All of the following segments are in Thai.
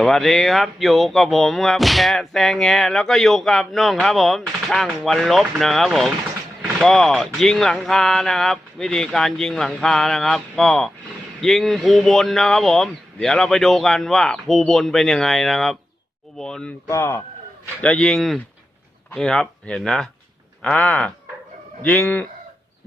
สวัสดีครับอยู่กับผมครับแกะแซงแงแล้วก็อยู่กับน้องครับผมช่างวันลบนะครับผม ก็ยิงหลังคานะครับ วิธีการยิงหลังคานะครับ ก็ยิงภูบนนะครับผม เดี๋ยวเราไปดูกันว่าภูบนเป็นยังไงนะครับ ภูบนก็จะยิงนี่ครับเห็นนะ อ่า ยิง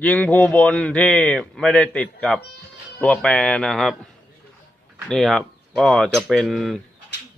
ยิงภูบนที่ไม่ได้ติดกับตัวแปรนะครับ นี่ครับก็จะเป็น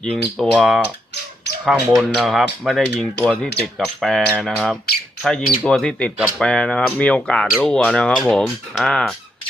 ยิงตัวข้างบนนะครับ ไม่ได้ยิงตัวที่ติดกับแปรนะครับ ถ้ายิงตัวที่ติดกับแปรนะครับ มีโอกาสรั่วนะครับ ผมอ่า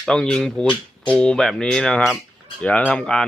ต้องยิงภูภูแบบนี้นะครับ เดี๋ยวทำการ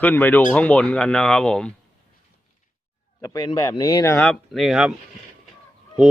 ขึ้นไปดูข้างบนกันนะครับ ผม จะเป็นแบบนี้นะครับ นี่ครับภู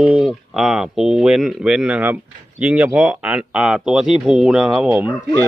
อ่าภูเว้นเว้นนะครับ ยิงเฉพาะอันอ่าตัวที่ภูนะครับ ผมที่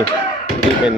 ที่เป็น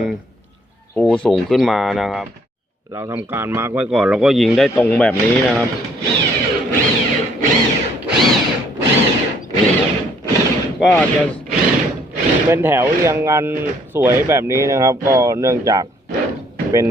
ภูสูงขึ้นมานะครับ เราทำการมาร์กไว้ก่อนแล้วก็ยิงได้ตรงแบบนี้นะครับนี่ครับก็จะเป็นแถวเรียงกันสวยแบบนี้นะครับ ก็เนื่องจากเป็น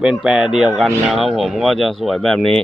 เป็นแปรเดียวกันนะครับ ผมก็จะสวยแบบนี้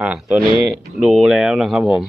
อะตัวนี้ดูแล้วนะครับผม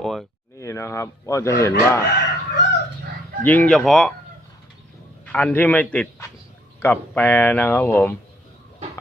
โอ้ยนี่นะครับ ก็จะเห็นว่า ยิงเฉพาะอันที่ไม่ติด กับแปรนะครับผม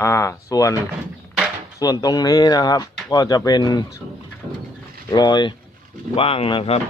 อ่า ส่วนส่วนตรงนี้นะครับ ก็จะเป็นรอยว่างนะครับ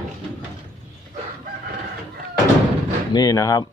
นี่นะครับ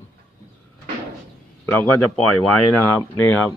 เราก็จะปล่อยไว้นะครับ นี่ครับ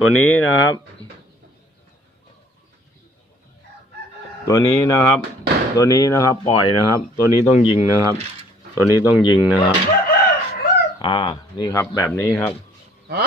ตัวนี้นะครับ ตัวนี้นะครับ ตัวนี้นะครับ ปล่อยนะครับ ตัวนี้ต้องยิงนะครับ ตัวนี้ต้องยิงนะครับ อ่า นี่ครับแบบนี้ครับ ฮะ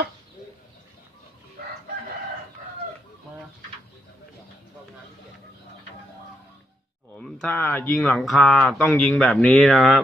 ผมถ้ายิงหลังคาต้องยิงแบบนี้นะครับ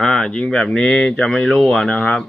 อ่า ยิงแบบนี้จะไม่รั่วนะครับ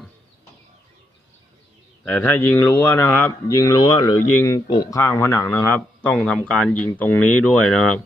แต่ถ้ายิงรั้วนะครับ ยิงรั้วหรือยิงกุข้างผนังนะครับ ต้องทำการยิงตรงนี้ด้วยนะครับ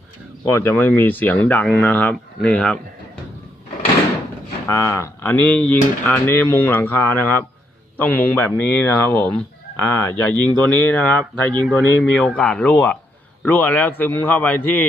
ก็จะไม่มีเสียงดังนะครับ นี่ครับ อ่า อันนี้ยิงอันนี้มุงหลังคานะครับ ต้องมุงแบบนี้นะครับผม อ่า อย่ายิงตัวนี้นะครับ ถ้ายิงตัวนี้มีโอกาสรั่ว รั่วแล้วซึมเข้าไปที่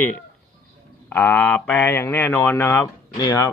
อ่า แปรอย่างแน่นอนนะครับ นี่ครับ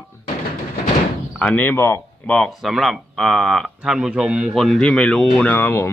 อันนี้บอกบอกสำหรับ อ่า ท่านผู้ชมคนที่ไม่รู้นะครับผม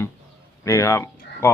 นี่ครับ ก็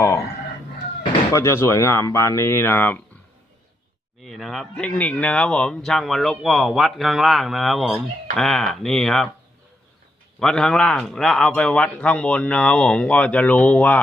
ก็จะสวยงามปานนี้นะครับ นี่นะครับ เทคนิคนะครับผม ช่างวันลบก็วัดข้างล่างนะครับผม อ่า นี่ครับ วัดข้างล่าง แล้วเอาไปวัดข้างบนนะครับผมก็จะรู้ว่า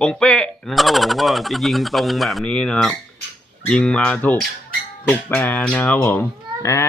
กงเป๊ะนะครับผมก็จะยิงตรงแบบนี้นะครับ ยิงมาถูกถูกแปรนะครับผมอ่า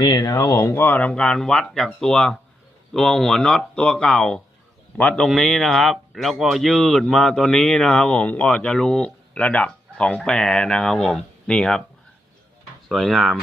นี่นะครับผมก็ทำการวัดจากตัวตัวหัวน็อตตัวเก่า วัดตรงนี้นะครับ แล้วก็ยืดมาตัวนี้นะครับ ผมก็จะรู้ระดับของแปรนะครับผมนี่ครับ สวยงาม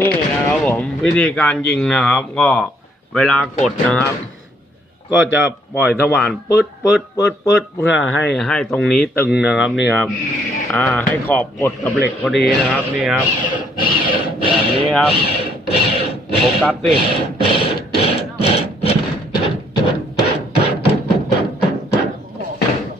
นี่นะครับผม วิธีการยิงนะครับ ก็เวลากดนะครับ ก็จะปล่อยสว่านปึ๊ดปึ๊ดปึ๊ดปึ๊ดเพื่อให้ให้ตรงนี้ตึงนะครับนี่ครับ อ่า ให้ขอบกดกับเหล็กพอดีนะครับนี่ครับแบบนี้ครับโฟกัสสิ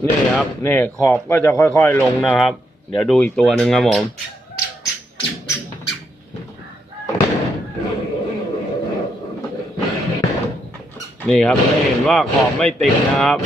นี่ครับนี่ขอบก็จะค่อยๆลงนะครับ เดี๋ยวดูอีกตัวหนึ่งครับผม นี่ครับเห็นว่าขอบไม่ติดนะครับ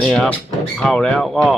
นี่ครับ เข้าแล้วก็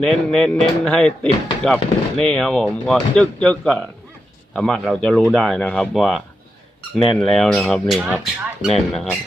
เน้นเน้นเน้นให้ติดกับนี่ครับผมก็จึกจึกก็สามารถเราจะรู้ได้นะครับว่าแน่นแล้วนะครับนี่ครับ แน่นนะครับ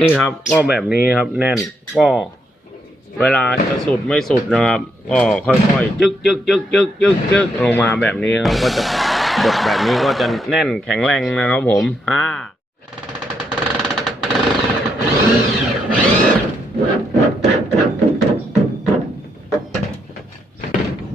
นี่ครับก็แบบนี้ครับแน่นก็เวลาจะสุดไม่สุดนะครับ ก็ค่อยๆจึกจึกจึกจึกจึกจึกลงมาแบบนี้ครับก็จะ บทแบบนี้ก็จะแน่นแข็งแรงนะครับผมอ่า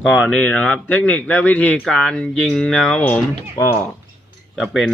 ก็นี่นะครับ เทคนิคและวิธีการยิงนะครับผม ก็จะเป็น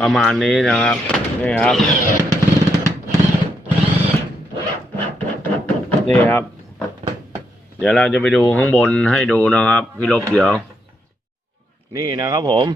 ประมาณนี้นะครับ นี่ครับ นี่ครับ เดี๋ยวเราจะไปดูข้างบนให้ดูนะครับ พี่ลบเดี๋ยว นี่นะครับผม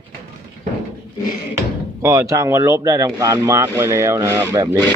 ก็ช่างวันลบได้ทำการมาร์กไว้แล้วนะครับ แบบนี้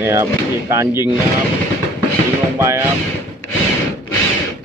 นี่ครับมีการยิงนะครับยิงลงไปครับ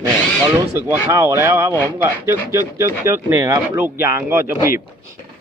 เนี่ยก็รู้สึกว่าเข้าแล้วครับ ผมก็จึกจึกจึกจึกนี่ครับ ลูกยางก็จะบีบ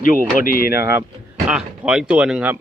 อยู่พอดีนะครับอะขออีกตัวหนึ่งครับ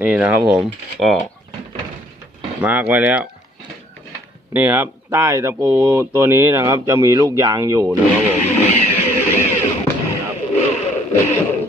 นี่นะครับผมก็มาร์กไว้แล้ว นี่ครับ ใต้ตะปูตัวนี้นะครับ จะมีลูกยางอยู่นะครับผม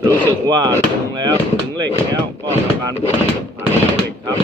รู้สึกว่าถึงแล้วถึงเหล็กแล้ว ก็ทำการผ่านเหล็กครับ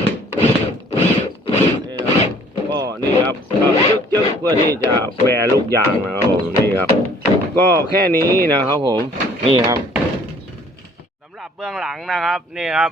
นี่ครับก็นี่ครับก็จึ๊กจึ๊กเพื่อที่จะแบรลูกยางนะครับผมนี่ครับ ก็แค่นี้นะครับผมนี่ครับสำหรับเบื้องหลังนะครับ นี่ครับ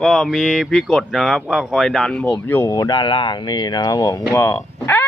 ก็มีพี่กดนะครับ ก็คอยดันผมอยู่ด้านล่างนี่นะครับผมก็อ่า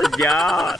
สุดยอด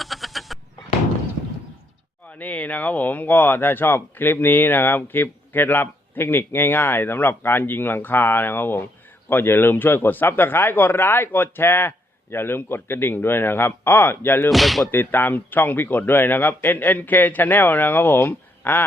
ก็นี่นะครับผมก็ถ้าชอบคลิปนี้นะครับ คลิปเคล็ดลับเทคนิคง่ายๆสำหรับการยิงหลังคานะครับผม ก็อย่าลืมช่วยกดซับสไครต์กดไลค์กดแชร์ อย่าลืมกดกระดิ่งด้วยนะครับอ้ออย่าลืมไปกดติดตามช่องพี่กดด้วยนะครับ NNK Channel นะครับผม อ่า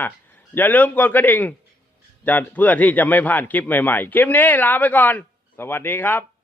อย่าลืมกดกระดิ่ง จะเพื่อที่จะไม่พลาดคลิปใหม่ๆ คลิปนี้ลาไปก่อน สวัสดีครับ